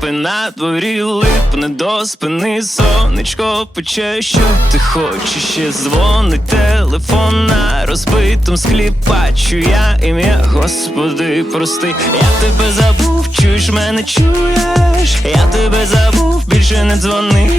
кліпи на дворі липне до спини сонечко пече, що ти хочеш? Ще дзвонить телефон на розбитому склі. Бачу я ім'я, Господи, прости, я тебе забув, чуєш мене, чуєш, я тебе забув, більше не дзвони,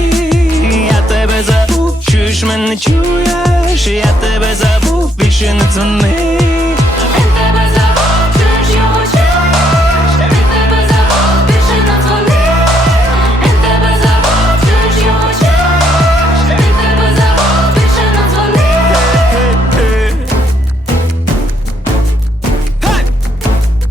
я тебе забув, чуєш мене, чуєш, я тебе забув, більше не дзвони.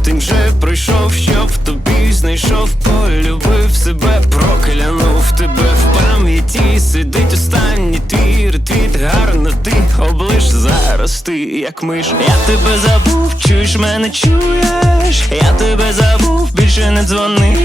Жовтень вже пройшов, щоб тобі знайшов, полюбив себе, проклянув тебе в пам'яті. Сидить останній твій ретвіт, гарно ти облиш зараз ти, як миш. Я тебе забув, чуєш мене, чуєш, я тебе забув, більше не дзвони.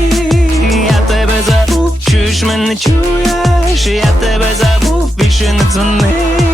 Я тебе забув, чуєш мене, чуєш, я тебе забув, більше не дзвони.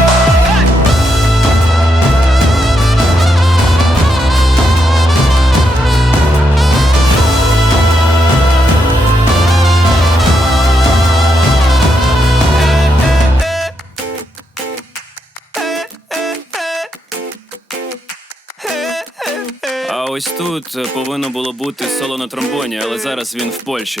Ось тут е, повинно було бути соло на тромбоні, але зараз він в Польщі.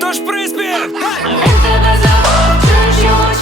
Тож приспів! Він тебе чуєш його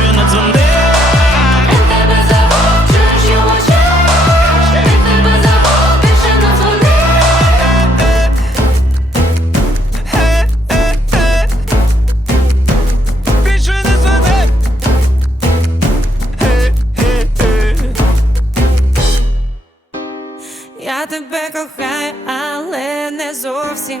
Я тебе кохаю, але не зовсім.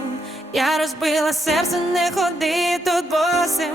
Я розбила серце, не ходи тут босим.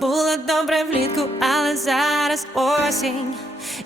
Було добре влітку, але зараз осінь.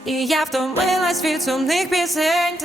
І я втомилась від сумних пісень.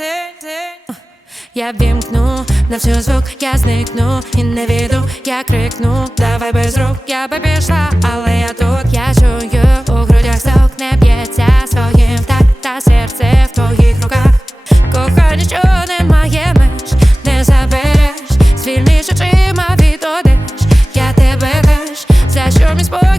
Я вімкну на всю звук, я зникну і не віду, я крикну, давай без рук, я би пішла, але я тут, я чую у грудях стук,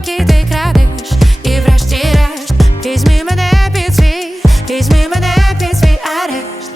що ти крадеш, і врешті-решт, візьми мене під свій, візьми мене під свій арешт.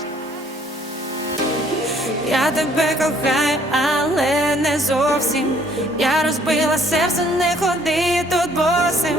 Я тебе кохаю, але не зовсім. Я розбила серце, не ходи тут босим.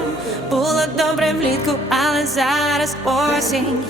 Було добре влітку, але зараз осінь.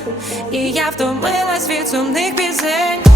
І я втомилась від сумних пісень.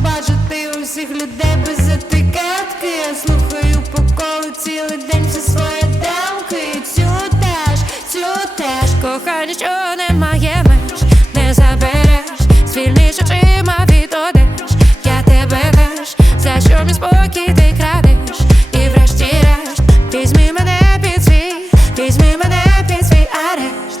Що спокій ти крадеш. І врешті-решт, візьми мене під свій, візьми мене під свій арешт.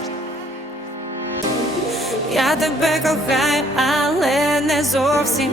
Я тебе кохаю, але не зовсім.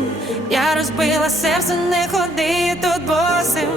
Я розбила серце, не ходи тут босим.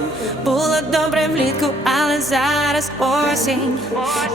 Було добре влітку, але зараз осінь.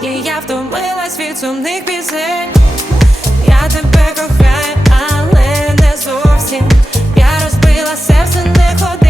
І я втомилась від сумних пісень. Я тебе кохаю, але не зовсім. Я розбила серце, не ходи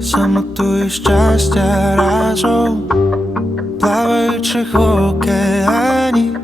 самоту і щастя разом, плаваючих в океані,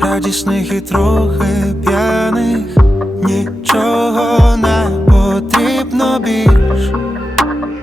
радісних і трохи п'яних, нічого не потрібно більш,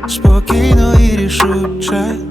спокійно і рішуче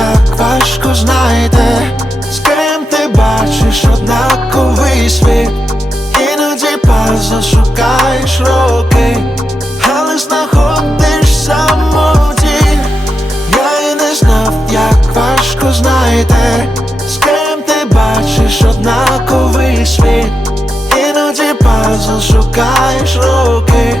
Пазл шукаєш роки,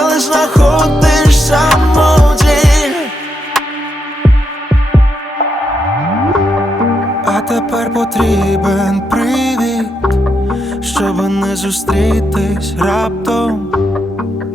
але знаходиш самоті. А тепер потрібен привід, щоб не зустрітись раптом,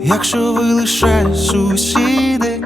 якщо ви лише сусіди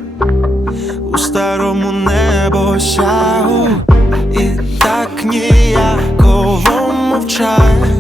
у старому небосягу, і так ніяково мовчать,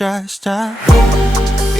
щастя.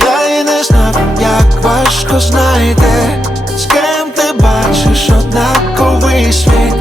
Я і не знав, як важко знайти, з ким ти бачиш однаковий світ,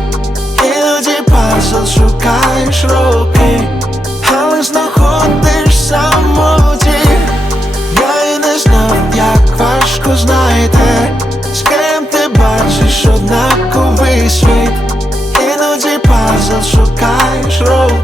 іноді пазл шукаєш руки, але знаходиш самоті. Я і не знав, як важко знайти, з ким ти бачиш однаковий світ, іноді пазл шукаєш руки.